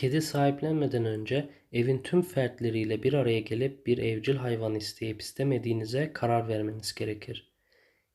Kedi sahiplenmeden önce evin tüm fertleriyle bir araya gelip bir evcil hayvan isteyip istemediğinize karar vermeniz gerekir.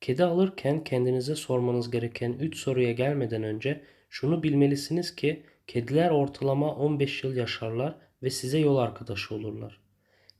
Kedi alırken kendinize sormanız gereken 3 soruya gelmeden önce şunu bilmelisiniz ki kediler ortalama 15 yıl yaşarlar ve size yol arkadaşı olurlar.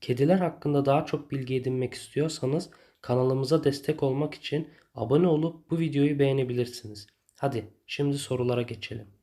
Kediler hakkında daha çok bilgi edinmek istiyorsanız kanalımıza destek olmak için abone olup bu videoyu beğenebilirsiniz. Hadi şimdi sorulara geçelim.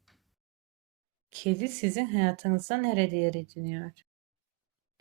Kedi sizin hayatınızda nerede yer ediniyor?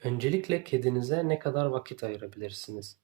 Öncelikle kedinize ne kadar vakit ayırabilirsiniz?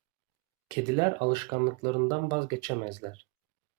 Kediler alışkanlıklarından vazgeçemezler.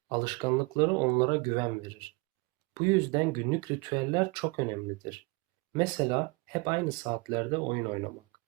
Alışkanlıkları onlara güven verir. Bu yüzden günlük ritüeller çok önemlidir. Mesela hep aynı saatlerde oyun oynamak.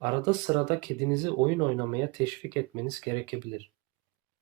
Arada sırada kedinizi oyun oynamaya teşvik etmeniz gerekebilir.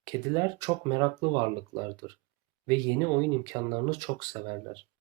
Kediler çok meraklı varlıklardır ve yeni oyun imkanlarını çok severler.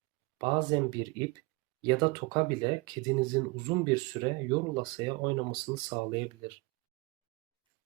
Bazen bir ip ya da toka bile kedinizin uzun bir süre yorulasıya oynamasını sağlayabilir.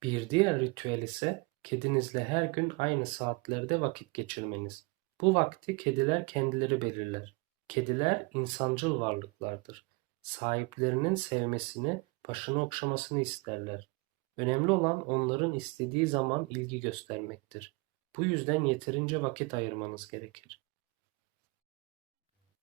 Bir diğer ritüel ise kedinizle her gün aynı saatlerde vakit geçirmeniz. Bu vakti kediler kendileri belirler. Kediler insancıl varlıklardır. Sahiplerinin sevmesini, başını okşamasını isterler. Önemli olan onların istediği zaman ilgi göstermektir. Bu yüzden yeterince vakit ayırmanız gerekir.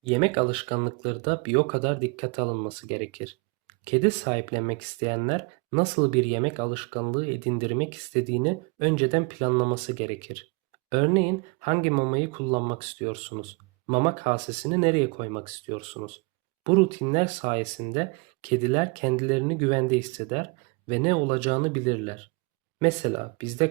Yemek alışkanlıkları da bir o kadar dikkate alınması gerekir. Kedi sahiplenmek isteyenler nasıl bir yemek alışkanlığı edindirmek istediğini önceden planlaması gerekir. Örneğin hangi mamayı kullanmak istiyorsunuz? Mama kasesini nereye koymak istiyorsunuz? Bu rutinler sayesinde kediler kendilerini güvende hisseder ve ne olacağını bilirler. Mesela bizde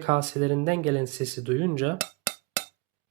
kaselerinden gelen sesi duyunca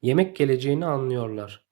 yemek geleceğini anlıyorlar.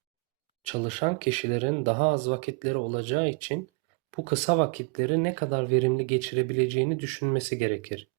Çalışan kişilerin daha az vakitleri olacağı için bu kısa vakitleri ne kadar verimli geçirebileceğini düşünmesi gerekir.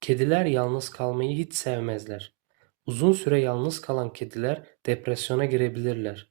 Kediler yalnız kalmayı hiç sevmezler. Uzun süre yalnız kalan kediler depresyona girebilirler.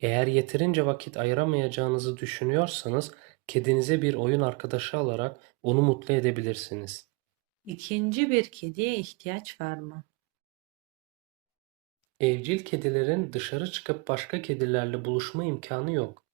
Eğer yeterince vakit ayıramayacağınızı düşünüyorsanız kedinize bir oyun arkadaşı alarak onu mutlu edebilirsiniz. İkinci bir kediye ihtiyaç var mı? Evcil kedilerin dışarı çıkıp başka kedilerle buluşma imkanı yok.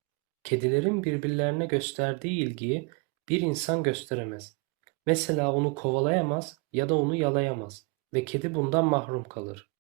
Kedilerin birbirlerine gösterdiği ilgiyi bir insan gösteremez. Mesela onu kovalayamaz ya da onu yalayamaz ve kedi bundan mahrum kalır.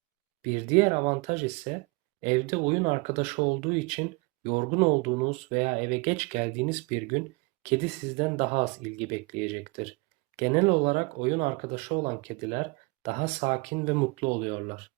Bir diğer avantaj ise evde oyun arkadaşı olduğu için yorgun olduğunuz veya eve geç geldiğiniz bir gün kedi sizden daha az ilgi bekleyecektir. Genel olarak oyun arkadaşı olan kediler daha sakin ve mutlu oluyorlar.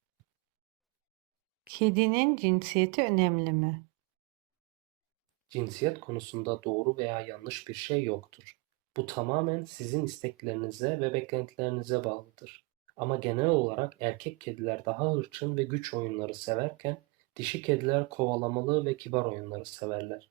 Kedinin cinsiyeti önemli mi? Cinsiyet konusunda doğru veya yanlış bir şey yoktur. Bu tamamen sizin isteklerinize ve beklentilerinize bağlıdır. Ama genel olarak erkek kediler daha hırçın ve güç oyunları severken dişi kediler kovalamalı ve kibar oyunları severler.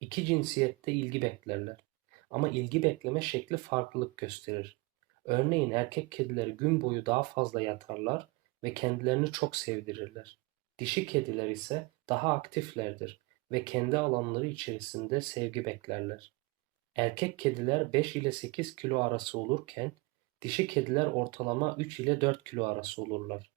İki cinsiyette ilgi beklerler. Ama ilgi bekleme şekli farklılık gösterir. Örneğin erkek kedileri gün boyu daha fazla yatarlar ve kendilerini çok sevdirirler. Dişi kediler ise daha aktiflerdir ve kendi alanları içerisinde sevgi beklerler. Erkek kediler 5 ile 8 kilo arası olurken dişi kediler ortalama 3 ile 4 kilo arası olurlar.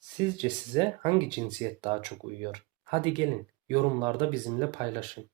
Sizce size hangi cinsiyet daha çok uyuyor? Hadi gelin yorumlarda bizimle paylaşın.